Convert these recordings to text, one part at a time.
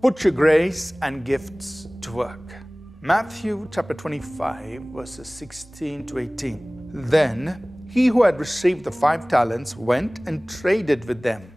Put your grace and gifts to work. Matthew chapter 25, verses 16 to 18. Then he who had received the five talents went and traded with them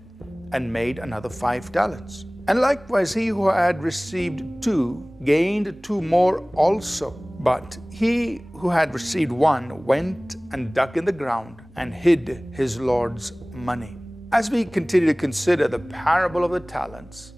and made another five talents. And likewise, he who had received two gained two more also. But he who had received one went and dug in the ground and hid his Lord's money. As we continue to consider the parable of the talents,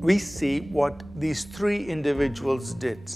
we see what these three individuals did.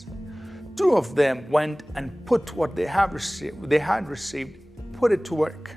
Two of them went and put what they have received, they had received, put it to work.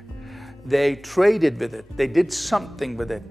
They traded with it. They did something with it.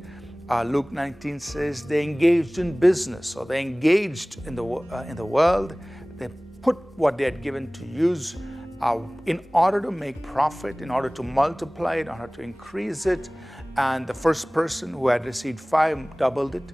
Uh, Luke 19 says they engaged in business or they engaged in the, uh, in the world. They put what they had given to use uh, in order to make profit, in order to multiply it, in order to increase it. And the first person who had received five doubled it.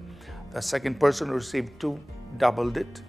The second person who received two doubled it.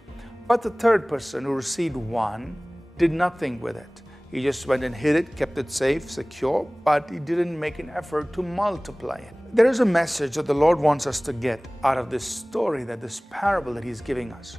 But the third person who received one did nothing with it. He just went and hid it, kept it safe, secure, but he didn't make an effort to multiply it. There is a message that the Lord wants us to get out of this story, that this parable that He's giving us.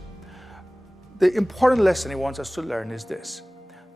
The important lesson He wants us to learn is this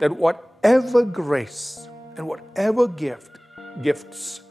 that whatever grace and whatever gift, gifts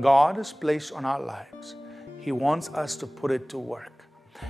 God has placed on our lives, he wants us to put it to work.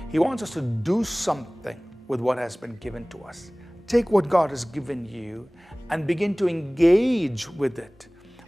He wants us to do something with what has been given to us. Take what God has given you and begin to engage with it.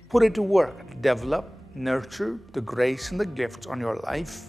Put it to work. Develop, nurture the grace and the gifts on your life,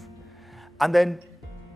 and then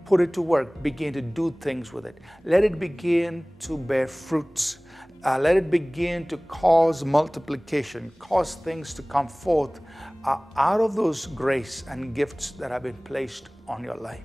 put it to work. Begin to do things with it. Let it begin to bear fruits. Uh, let it begin to cause multiplication, cause things to come forth uh, out of those grace and gifts that have been placed on your life.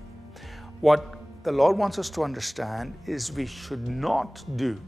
What the Lord wants us to understand is we should not do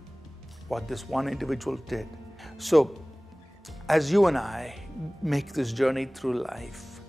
what this one individual did. So, as you and I make this journey through life,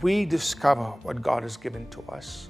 we discover what God has given to us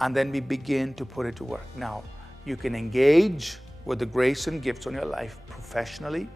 and then we begin to put it to work. Now, you can engage with the grace and gifts on your life professionally.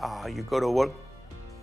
Uh, you go to work,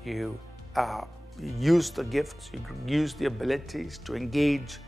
you uh, use the gifts, you use the abilities to engage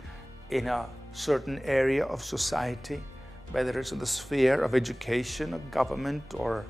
in a certain area of society, whether it's in the sphere of education, or government, or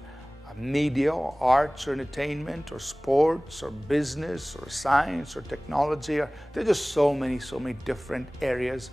media, or arts, or entertainment, or sports, or business, or science, or technology. Or, there are just so many, so many different areas,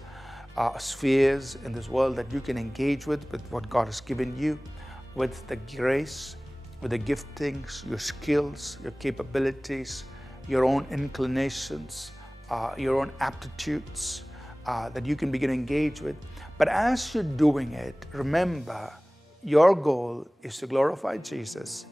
uh, spheres in this world that you can engage with, with what God has given you, with the grace, with the giftings, your skills, your capabilities, your own inclinations, uh, your own aptitudes uh, that you can begin to engage with. But as you're doing it, remember your goal is to glorify Jesus,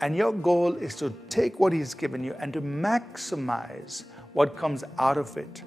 and your goal is to take what He's given you and to maximize what comes out of it.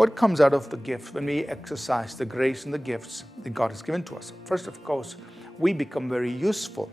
What comes out of the gift when we exercise the grace and the gifts that God has given to us? First, of course, we become very useful.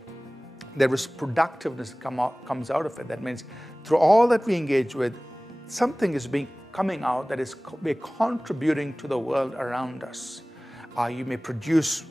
There is productiveness come out, comes out of it. That means through all that we engage with, something is being coming out that is we're contributing to the world around us. Uh, you may produce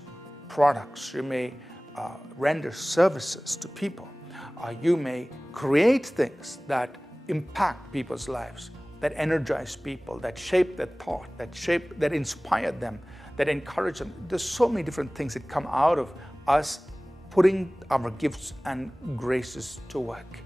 products, you may uh, render services to people, uh, you may create things that impact people's lives, that energize people, that shape their thought, that shape, that inspire them, that encourage them. There's so many different things that come out of us putting our gifts and graces to work.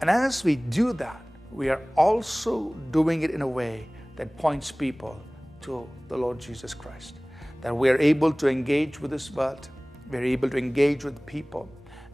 And as we do that, we are also doing it in a way that points people to the Lord Jesus Christ. That we are able to engage with this world, we are able to engage with people,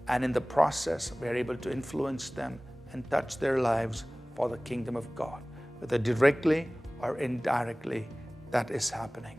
and in the process, we are able to influence them and touch their lives for the kingdom of God. Whether directly or indirectly, that is happening.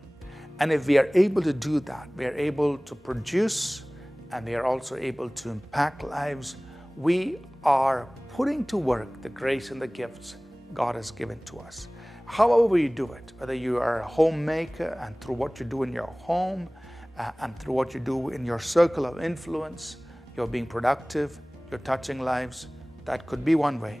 And if we are able to do that, we are able to produce and we are also able to impact lives we are putting to work the grace and the gifts God has given to us. However, you do it, whether you are a homemaker and through what you do in your home uh, and through what you do in your circle of influence, you're being productive, you're touching lives, that could be one way.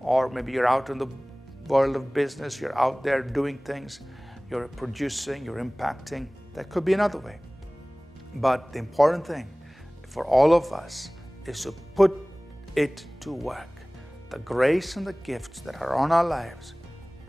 Or maybe you're out in the world of business, you're out there doing things, you're producing, you're impacting, that could be another way. But the important thing for all of us is to put it to work. The grace and the gifts that are on our lives,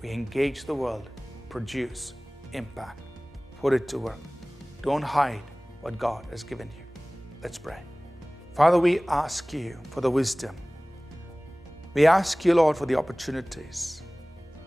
we engage the world produce impact. Put it to work. Don't hide what God has given you. Let's pray. Father, we ask you for the wisdom. We ask you, Lord, for the opportunities.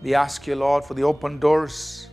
We ask you, Lord, for the open doors.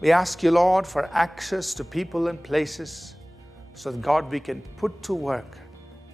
We ask you, Lord, for access to people and places so that, God, we can put to work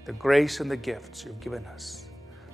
the grace and the gifts you've given us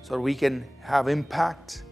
so that we can have impact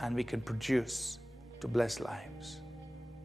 and we can produce to bless lives.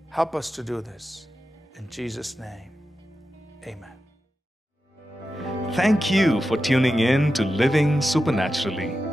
Help us to do this. In Jesus' name, amen. Thank you for tuning in to Living Supernaturally.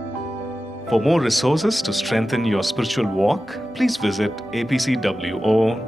For more resources to strengthen your spiritual walk, please visit apcwo.org.